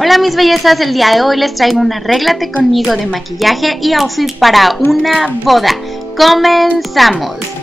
Hola mis bellezas, el día de hoy les traigo una arréglate conmigo de maquillaje y outfit para una boda. ¡Comenzamos!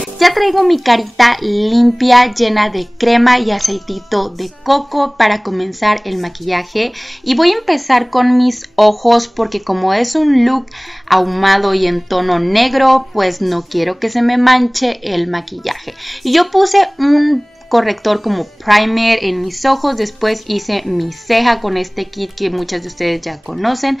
Ya traigo mi carita limpia, llena de crema y aceitito de coco para comenzar el maquillaje. Y voy a empezar con mis ojos porque como es un look ahumado y en tono negro, pues no quiero que se me manche el maquillaje. Y yo puse un corrector como primer en mis ojos. Después hice mi ceja con este kit que muchas de ustedes ya conocen.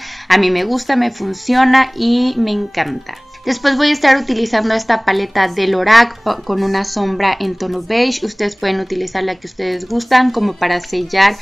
A mí me gusta, me funciona y me encanta. Después voy a estar utilizando esta paleta de Lorac con una sombra en tono beige. Ustedes pueden utilizar la que ustedes gustan como para sellar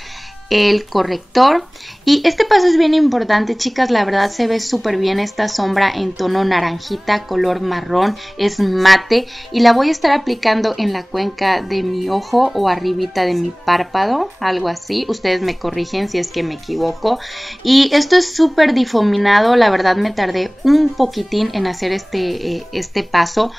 el corrector. Y este paso es bien importante chicas. La verdad se ve súper bien esta sombra en tono naranjita color marrón. Es mate. Y la voy a estar aplicando en la cuenca de mi ojo o arribita de mi párpado algo así. Ustedes me corrigen si es que me equivoco. Y esto es súper difuminado. La verdad me tardé un poquitín en hacer este, eh, este paso.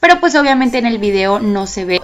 Pero pues obviamente en el video no se ve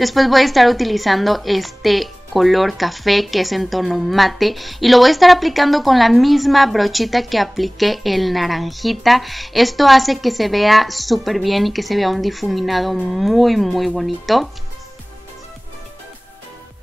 después voy a estar utilizando este color café que es en tono mate y lo voy a estar aplicando con la misma brochita que apliqué el naranjita. Esto hace que se vea súper bien y que se vea un difuminado muy muy bonito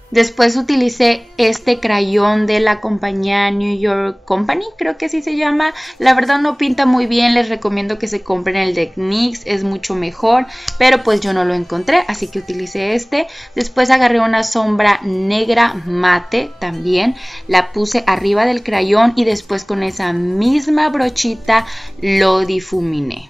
Después utilicé este crayón de la compañía New York Company, creo que así se llama. La verdad no pinta muy bien, les recomiendo que se compren el de NYX, es mucho mejor. Pero pues yo no lo encontré, así que utilicé este. Después agarré una sombra negra mate también. La puse arriba del crayón y después con esa misma brochita lo difuminé.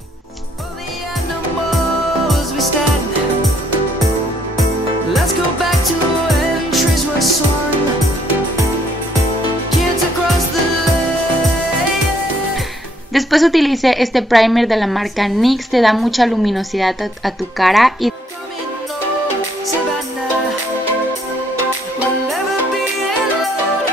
Después utilicé este primer de la marca NYX, te da mucha luminosidad a, tu cara y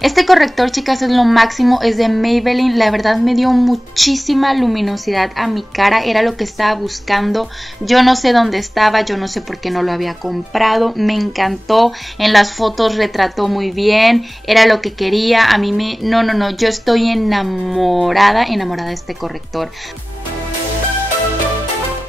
Este corrector, chicas, es lo máximo, es de Maybelline. La verdad me dio muchísima luminosidad a mi cara, era lo que estaba buscando. Yo no sé dónde estaba, yo no sé por qué no lo había comprado. Me encantó, en las fotos retrató muy bien, era lo que quería. A mí me... No, no, no, yo estoy enamorada, enamorada de este corrector.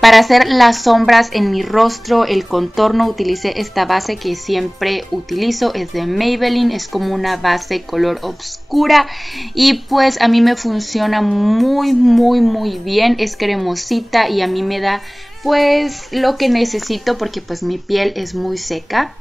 Para hacer las sombras en mi rostro, el contorno, utilicé esta base que siempre utilizo, es de Maybelline, es como una base color oscura y pues a mí me funciona muy muy muy bien, es cremosita y a mí me da pues lo que necesito porque pues mi piel es muy seca.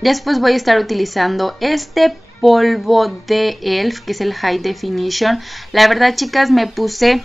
Después voy a estar utilizando este polvo de ELF, que es el High Definition. La verdad, chicas, me puse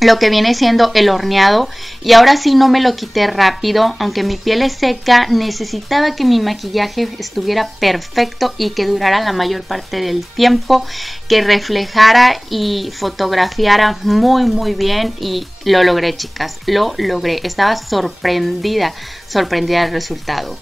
lo que viene siendo el horneado y ahora sí no me lo quité rápido aunque mi piel es seca necesitaba que mi maquillaje estuviera perfecto y que durara la mayor parte del tiempo que reflejara y fotografiara muy muy bien y lo logré chicas lo logré estaba sorprendida sorprendida del resultado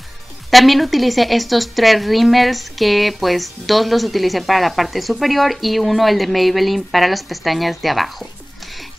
también utilicé estos tres rimers que pues dos los utilicé para la parte superior y uno el de Maybelline para las pestañas de abajo.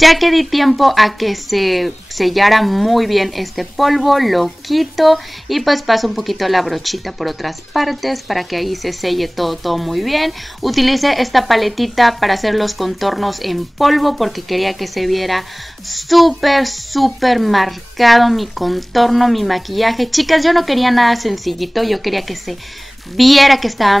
Ya que di tiempo a que se sellara muy bien este polvo, lo quito y pues paso un poquito la brochita por otras partes para que ahí se selle todo, todo muy bien. Utilicé esta paletita para hacer los contornos en polvo porque quería que se viera súper, súper marcado mi contorno, mi maquillaje. Chicas, yo no quería nada sencillito, yo quería que se viera que estaba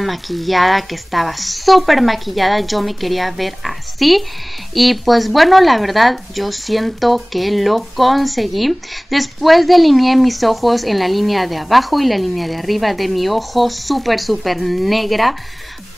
maquillada, que estaba súper maquillada, yo me quería ver así. Y pues bueno, la verdad yo siento que lo conseguí. Después delineé mis ojos en la línea de abajo y la línea de arriba de mi ojo súper, súper negra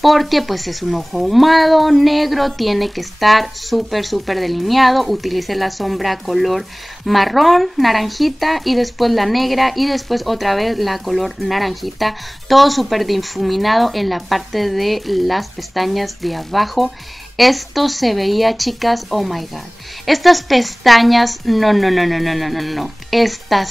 porque pues es un ojo ahumado, negro, tiene que estar súper súper delineado. Utilicé la sombra color marrón, naranjita y después la negra y después otra vez la color naranjita. Todo súper difuminado en la parte de las pestañas de abajo Esto se veía, chicas, oh my god. Estas pestañas, no, no, no, no, no, no, no, no. Estas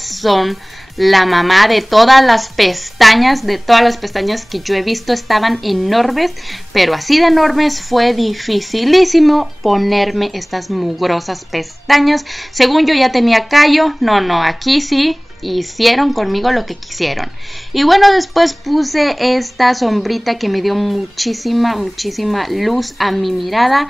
son la mamá de todas las pestañas, de todas las pestañas que yo he visto estaban enormes, pero así de enormes fue dificilísimo ponerme estas mugrosas pestañas. Según yo ya tenía callo, no, no, aquí sí hicieron conmigo lo que quisieron. Y bueno, después puse esta sombrita que me dio muchísima, muchísima luz a mi mirada,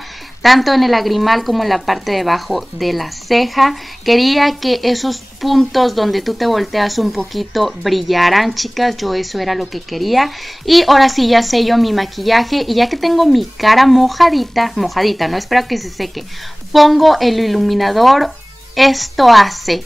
tanto en el lagrimal como en la parte de abajo de la ceja. Quería que esos puntos donde tú te volteas un poquito brillaran, chicas. Yo eso era lo que quería. Y ahora sí ya sello mi maquillaje y ya que tengo mi cara mojadita, mojadita, no espero que se seque. Pongo el iluminador. Esto hace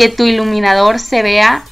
que tu iluminador se vea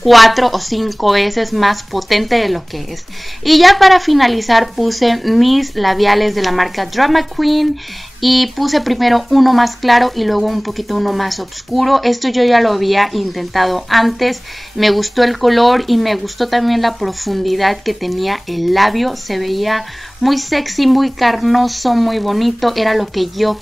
cuatro o cinco veces más potente de lo que es. Y ya para finalizar puse mis labiales de la marca Drama Queen y puse primero uno más claro y luego un poquito uno más oscuro. Esto yo ya lo había intentado antes. Me gustó el color y me gustó también la profundidad que tenía el labio. Se veía muy sexy, muy carnoso, muy bonito. Era lo que yo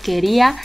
quería.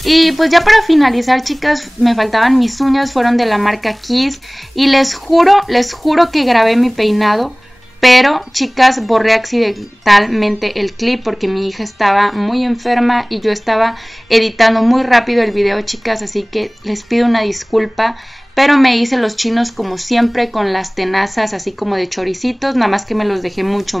Y pues ya para finalizar, chicas, me faltaban mis uñas, fueron de la marca Kiss. Y les juro, les juro que grabé mi peinado. Pero, chicas, borré accidentalmente el clip porque mi hija estaba muy enferma y yo estaba editando muy rápido el video, chicas. Así que les pido una disculpa. Pero me hice los chinos como siempre con las tenazas así como de choricitos. Nada más que me los dejé mucho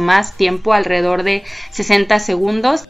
más tiempo, alrededor de 60 segundos.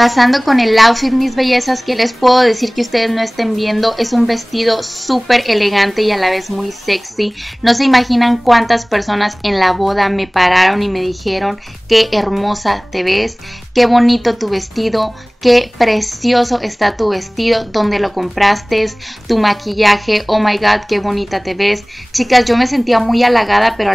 Pasando con el outfit, mis bellezas, que les puedo decir que ustedes no estén viendo, es un vestido súper elegante y a la vez muy sexy. No se imaginan cuántas personas en la boda me pararon y me dijeron qué hermosa te ves, qué bonito tu vestido, qué precioso está tu vestido, dónde lo compraste, tu maquillaje, oh my god, qué bonita te ves. Chicas, yo me sentía muy halagada, pero a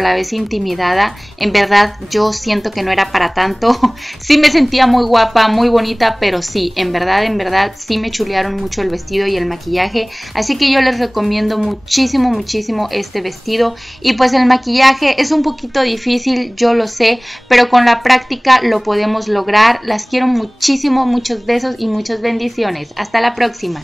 la vez intimidada. En verdad, yo siento que no era para tanto. sí me sentía muy guapa, muy bonita, pero sí, en verdad, en verdad, sí me chulearon mucho el vestido y el maquillaje. Así que yo les recomiendo muchísimo, muchísimo este vestido. Y pues el maquillaje es un poquito difícil, yo lo sé, pero con la práctica lo podemos lograr. Las quiero muchísimo, muchos besos y muchas bendiciones. Hasta la próxima.